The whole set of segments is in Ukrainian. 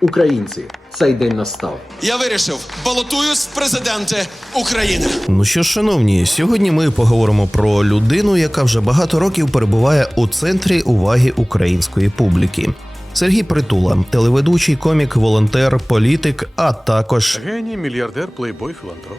Українці, цей день настав. Я вирішив, балотуюсь в президенти України. Ну що, ж, шановні, сьогодні ми поговоримо про людину, яка вже багато років перебуває у центрі уваги української публіки. Сергій Притула, телеведучий, комік, волонтер, політик, а також Геній, мільярдер, плейбой, філантроп.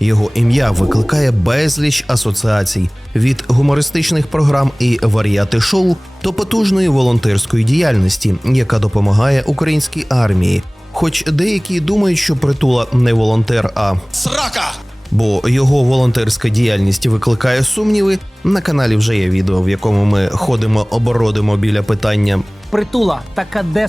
Його ім'я викликає безліч асоціацій від гумористичних програм і варіати шоу до потужної волонтерської діяльності, яка допомагає українській армії. Хоч деякі думають, що притула не волонтер, а Срака! бо його волонтерська діяльність викликає сумніви. На каналі вже є відео, в якому ми ходимо обородимо біля питання. Притула, так а де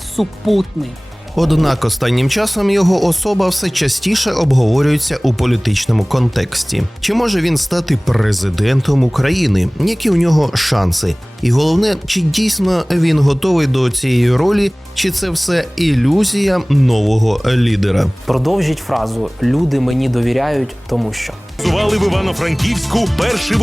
супутник? Однак останнім часом його особа все частіше обговорюється у політичному контексті. Чи може він стати президентом України? Які у нього шанси? І головне, чи дійсно він готовий до цієї ролі, чи це все ілюзія нового лідера? Продовжіть фразу Люди мені довіряють, тому що. Зували в Івано-Франківську перший в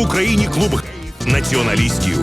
Україні клуб націоналістів,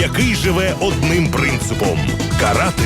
який живе одним принципом карати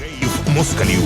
геїв москалів.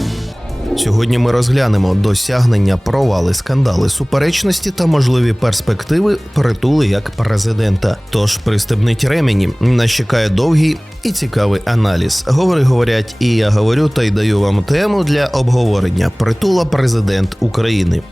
Сьогодні ми розглянемо досягнення, провали, скандали, суперечності та можливі перспективи притули як президента. Тож пристебніть ремені, нас чекає довгий і цікавий аналіз. Говори, говорять, і я говорю, та й даю вам тему для обговорення. Притула президент України.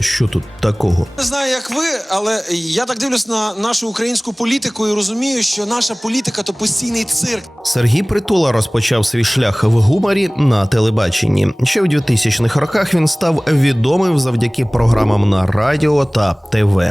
Що тут такого? Не знаю, як ви, але я так дивлюсь на нашу українську політику і розумію, що наша політика то постійний цирк. Сергій Притула розпочав свій шлях в гуморі на телебаченні. Ще в 2000-х роках він став відомим завдяки програмам на радіо та ТВ.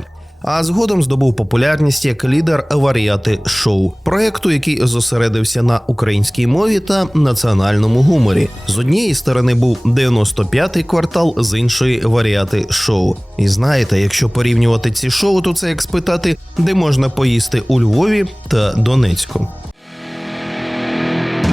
А згодом здобув популярність як лідер варіати шоу проекту, який зосередився на українській мові та національному гуморі. З однієї сторони був 95-й квартал, з іншої варіати шоу. І знаєте, якщо порівнювати ці шоу, то це як спитати, де можна поїсти у Львові та Донецьку.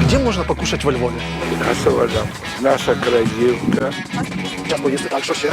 Где можно покушать во Львове? Касова наша краївка. Сейчас поїсти, так, що ще?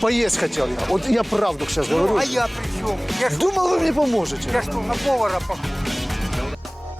Поесть хотел я. Вот я правду сейчас говорю. А я при Думал, вы мне поможете. Я что, на повара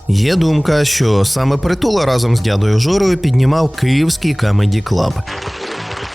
Є думка, що саме притула разом з дядою Жорою піднімав київський Comedy Club.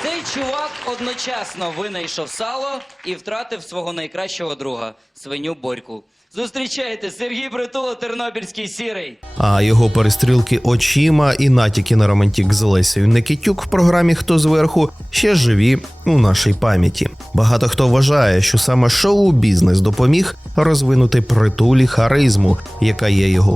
Цей чувак одночасно винайшов сало і втратив свого найкращого друга свиню Борьку. Зустрічайте Сергій Притула, Тернопільський сірий. А його перестрілки очима і натяки на романтик з Лесею Никитюк в програмі Хто зверху ще живі у нашій пам'яті. Багато хто вважає, що саме шоу-бізнес допоміг розвинути притулі харизму, яка є його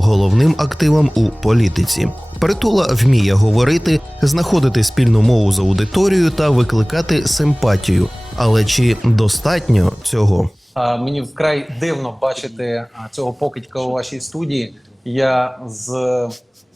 головним активом у політиці. Притула вміє говорити, знаходити спільну мову з аудиторією та викликати симпатію. Але чи достатньо цього? А, Мені вкрай дивно бачити цього покидька у вашій студії. Я з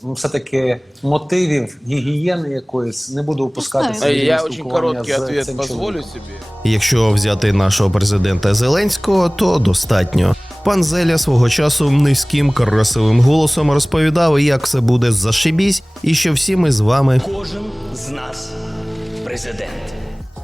ну, все-таки мотивів гігієни якоїсь не буду опускатися. Я очень короткий ответ позволю собі. Якщо взяти нашого президента Зеленського, то достатньо. Пан Зеля свого часу низьким красивим голосом розповідав, як це буде зашибісь, і що всі ми з вами. Кожен з нас президент.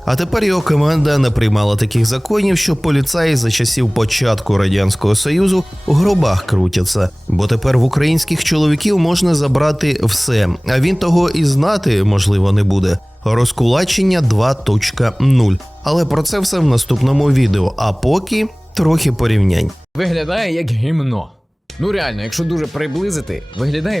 А тепер його команда не приймала таких законів, що поліцаї за часів початку радянського союзу у гробах крутяться. Бо тепер в українських чоловіків можна забрати все, а він того і знати можливо не буде. Розкулачення 2.0. Але про це все в наступному відео. А поки трохи порівнянь. Виглядає як гімно. Ну реально, якщо дуже приблизити, виглядає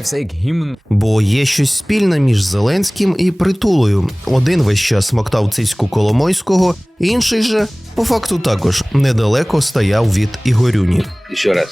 все як гімн. Бо є щось спільне між Зеленським і притулою. Один весь час смоктав цицьку Коломойського, інший же, по факту, також недалеко стояв від Ігорюні. Ще раз.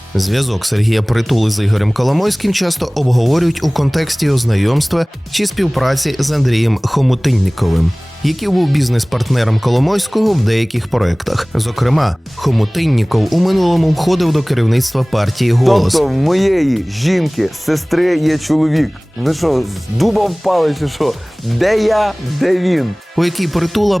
Зв'язок Сергія Притули з Ігорем Коломойським часто обговорюють у контексті ознайомства чи співпраці з Андрієм Хомутинніковим, який був бізнес-партнером Коломойського в деяких проектах. Зокрема, Хомутинніков у минулому входив до керівництва партії Голос. Тобто в моєї жінки, сестри є чоловік. Ви що, з дуба впали чи що? Де я, де він? у якій притула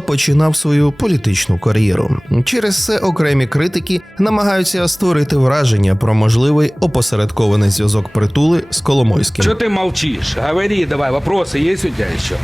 починав свою політичну кар'єру. Через це окремі критики намагаються створити враження про можливий опосередкований зв'язок притули з Коломойським. Что ты молчишь? Говори давай, вопросы есть у тебя еще?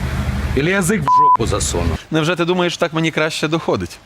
Ілі язик в жопу засуну. Невже ти думаєш, так мені краще доходить?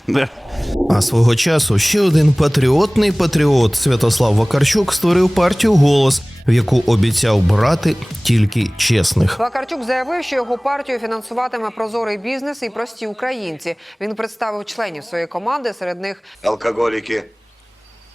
А свого часу ще один патріотний патріот Святослав Вакарчук створив партію голос, в яку обіцяв брати тільки чесних. Вакарчук заявив, що його партію фінансуватиме прозорий бізнес і прості українці. Він представив членів своєї команди, серед них Алкоголики,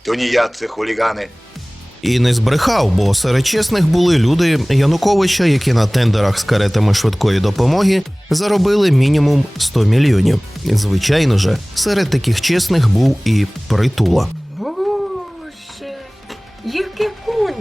тунеядцы, хулиганы. І не збрехав, бо серед чесних були люди Януковича, які на тендерах з каретами швидкої допомоги заробили мінімум 100 мільйонів. Звичайно же, серед таких чесних був і притула. Боже, яке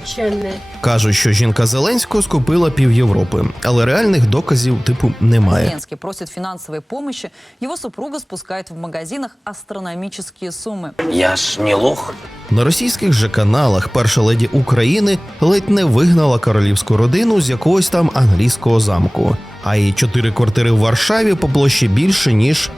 кончене. Кажуть, що жінка Зеленського скупила пів Європи, але реальних доказів типу немає. Зеленский просит финансовой помощи, его супруга спускает в магазинах астрономические суммы. Я ж не лох. На російських же каналах перша леді України ледь не вигнала королівську родину з якогось там англійського замку. А її чотири квартири в Варшаві по площі більше ніж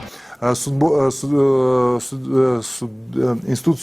Судбо, суд, е, суд, е, суд, е, інститут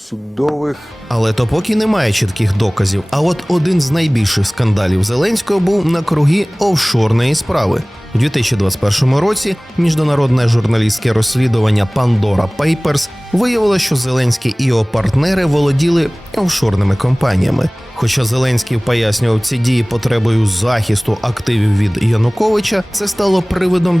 судових Але то поки немає чітких доказів. А от один з найбільших скандалів Зеленського був на кругі офшорної справи. У 2021 році міжнародне журналістське розслідування Pandora Papers виявило, що Зеленський і його партнери володіли офшорними компаніями. Хоча Зеленський пояснював ці дії потребою захисту активів від Януковича, це стало приводом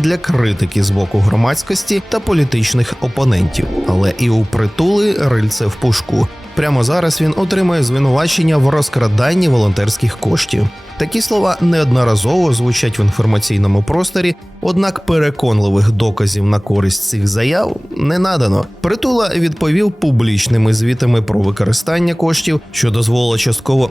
для критики з боку громадськості та політичних опонентів. Але і у притули рильце в пушку. Прямо зараз він отримує звинувачення в розкраданні волонтерських коштів. Такі слова неодноразово звучать в інформаційному просторі, однак переконливих доказів на користь цих заяв не надано. Притула відповів публічними звітами про використання коштів, що дозволило частково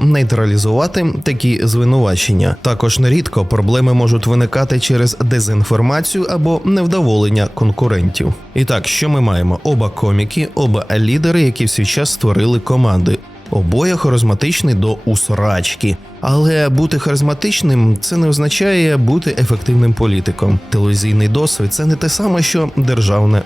нейтралізувати такі звинувачення. Також нерідко проблеми можуть виникати через дезінформацію або невдоволення конкурентів. І так, що ми маємо? Оба коміки, оба лідери, які в свій час створили команди. Обоє харизматичні до усрачки. Але бути харизматичним це не означає бути ефективним політиком. Телевізійний досвід це не те саме, що державне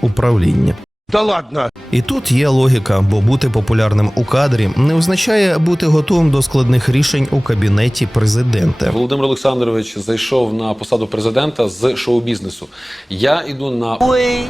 управління. Та ладно. І тут є логіка, бо бути популярним у кадрі не означає бути готовим до складних рішень у кабінеті президента. Володимир Олександрович зайшов на посаду президента з шоу-бізнесу. Я йду на Ой,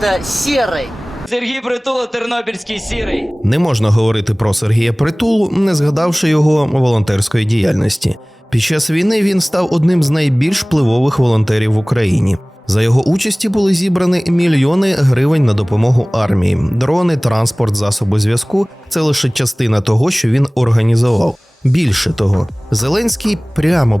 це сірий. Сергій Притула, Тернопільський сірий. Не можна говорити про Сергія Притулу, не згадавши його волонтерської діяльності. Під час війни він став одним з найбільш впливових волонтерів в Україні. За його участі були зібрані мільйони гривень на допомогу армії, дрони, транспорт, засоби зв'язку це лише частина того, що він організував. Більше того, Зеленський прямо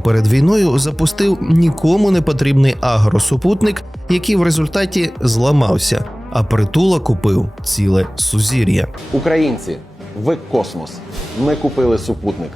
перед війною запустив нікому не потрібний агросупутник, який в результаті зламався, а притула купив ціле сузір'я. Українці, ви космос. Ми купили супутник.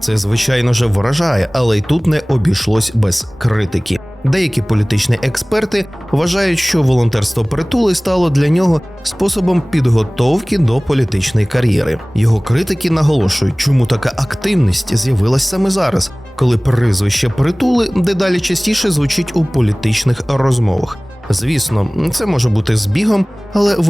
Це звичайно же вражає, але й тут не обійшлось без критики. Деякі політичні експерти вважають, що волонтерство притули стало для нього способом підготовки до політичної кар'єри. Його критики наголошують, чому така активність з'явилась саме зараз, коли прізвище притули дедалі частіше звучить у політичних розмовах. Звісно, це може бути збігом, але в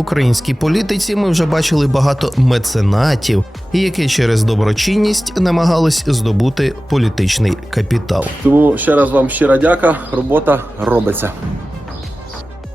українській політиці ми вже бачили багато меценатів, які через доброчинність намагались здобути політичний капітал. Тому ще раз вам щира дяка. Робота робиться.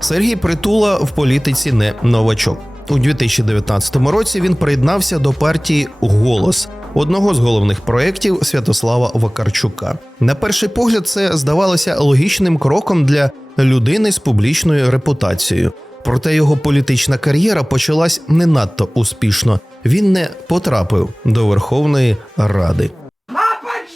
Сергій Притула в політиці не новачок. У 2019 році він приєднався до партії Голос. Одного з головних проєктів Святослава Вакарчука. На перший погляд, це здавалося логічним кроком для людини з публічною репутацією. Проте його політична кар'єра почалась не надто успішно. Він не потрапив до Верховної Ради.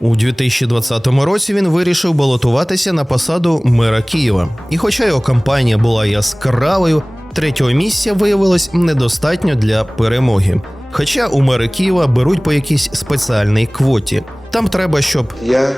У 2020 році він вирішив балотуватися на посаду мера Києва. І хоча його кампанія була яскравою, третього місця виявилось недостатньо для перемоги. Хоча у мери Києва беруть по якійсь спеціальній квоті. Там треба, щоб Я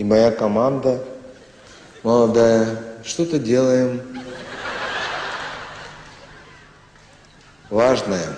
и моя команда молодая что-то делаем важное.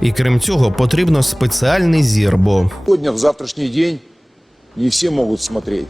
і крім цього потрібно спеціальний зір, бо Сегодня, в завтрашний день не все могут смотреть.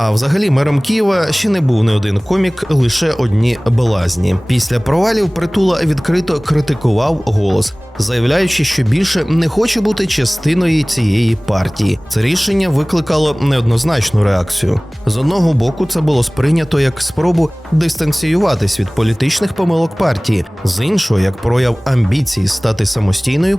А взагалі мером Києва ще не був не один комік, лише одні блазні. Після провалів притула відкрито критикував голос. заявляючи, що більше не хоче бути частиною цієї партії. Це рішення викликало неоднозначну реакцію. З одного боку, це було сприйнято як спробу дистанціюватись від політичних помилок партії, з іншого як прояв амбіцій стати самостійною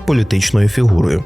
політичною фігурою.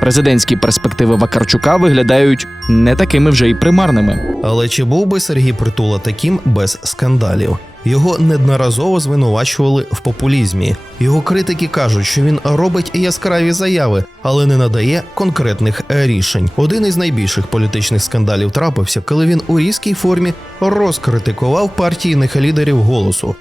Президентські перспективи Вакарчука виглядають не такими вже й примарними. Але чи був би Сергій Притула таким без скандалів? Його неодноразово звинувачували в популізмі. Його критики кажуть, що він робить яскраві заяви, але не надає конкретних рішень. Один із найбільших політичних скандалів трапився, коли він у різкій формі розкритикував партійних лідерів голосу,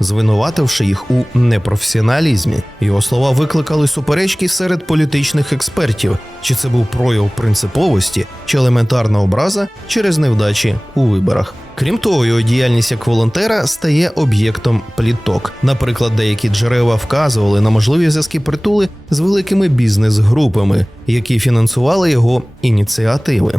звинувативши їх у непрофесіоналізмі. Його слова викликали суперечки серед політичних експертів. Чи це був прояв принциповості, чи елементарна образа через невдачі у виборах? Крім того, його діяльність як волонтера стає об'єктом пліток. Наприклад, деякі джерела вказували на можливі зв'язки притули з великими бізнес-групами, які фінансували його ініціативи.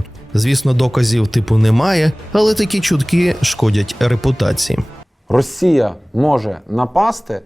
Звісно, доказів типу немає, але такі чутки шкодять репутації. Росія може напасти.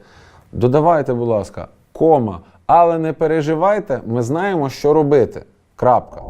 Додавайте, будь ласка, кома. Але не переживайте, ми знаємо, що робити. Крапка.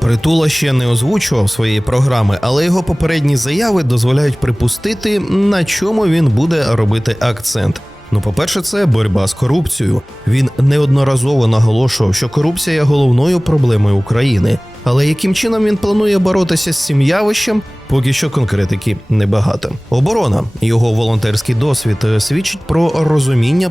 Притула ще не озвучував своєї програми, але його попередні заяви дозволяють припустити, на чому він буде робити акцент. Ну, по-перше, це боротьба з корупцією. Він неодноразово наголошував, що корупція є головною проблемою України. Але яким чином він планує боротися з цим явищем, поки що конкретики небагато. Оборона його волонтерський досвід е, свідчить про розуміння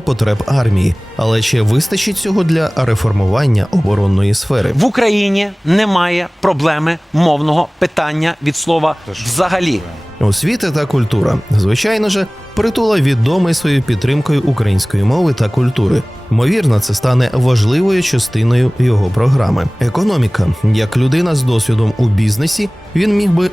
потреб армії, але чи вистачить цього для реформування оборонної сфери? В Україні немає проблеми мовного питання від слова взагалі. Освіта та культура. Звичайно ж, притула відомий своєю підтримкою української мови та культури. Ймовірно, це стане важливою частиною його програми. Економіка, як людина з досвідом у бізнесі, він міг би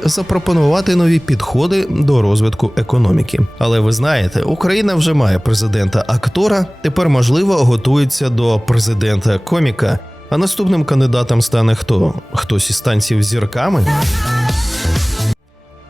запропонувати нові підходи до розвитку економіки. Але ви знаєте, Україна вже має президента актора. Тепер можливо готується до президента коміка. А наступним кандидатом стане хто? Хтось із станців зірками?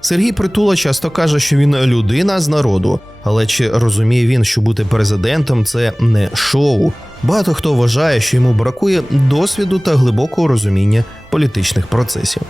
Сергій Притула часто каже, що він людина з народу, але чи розуміє він, що бути президентом це не шоу? Багато хто вважає, що йому бракує досвіду та глибокого розуміння політичних процесів.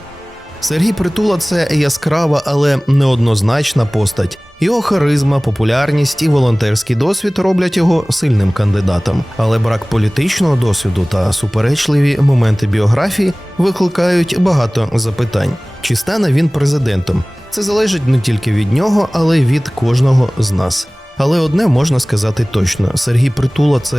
Сергій Притула це яскрава, але неоднозначна постать. Його харизма, популярність і волонтерський досвід роблять його сильним кандидатом. Але брак політичного досвіду та суперечливі моменти біографії викликають багато запитань. Чи стане він президентом? Це залежить не тільки від нього, але й від кожного з нас. Але одне можна сказати точно: Сергій Притула це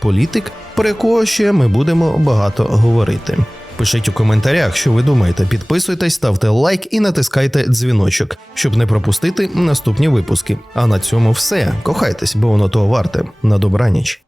політик, про якого ще ми будемо багато говорити. Пишіть у коментарях, що ви думаєте. Підписуйтесь, ставте лайк і натискайте дзвіночок, щоб не пропустити наступні випуски. А на цьому все. Кохайтесь, бо воно того варте. На добраніч.